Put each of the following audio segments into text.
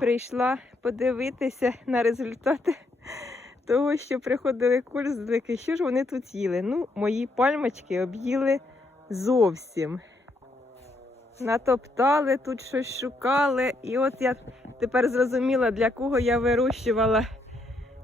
прийшла подивитися на результати того, що приходили курсники. Що ж вони тут їли? Ну, мої пальмочки об'їли зовсім. Натоптали, тут щось шукали. І от я тепер зрозуміла, для кого я вирощувала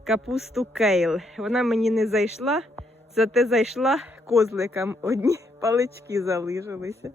капусту кейл. Вона мені не зайшла, зате зайшла козликам. Одні палички залишилися.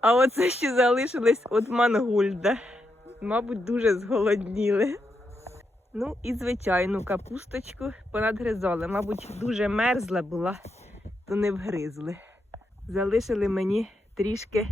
А оце ще залишились від мангульда. Мабуть, дуже зголодніли. Ну і звичайну капусточку понадгризали. Мабуть, дуже мерзла була, то не вгризли. Залишили мені трішки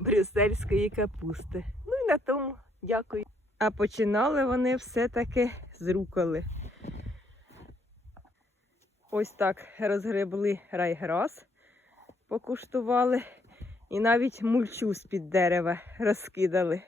брюссельської капусти. Ну і на тому дякую. А починали вони все-таки з руколи. Ось так розгребли райграс, покуштували і навіть мульчу з-під дерева розкидали.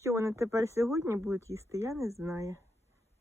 Що вони тепер сьогодні будуть їсти, я не знаю.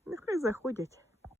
Нехай заходять.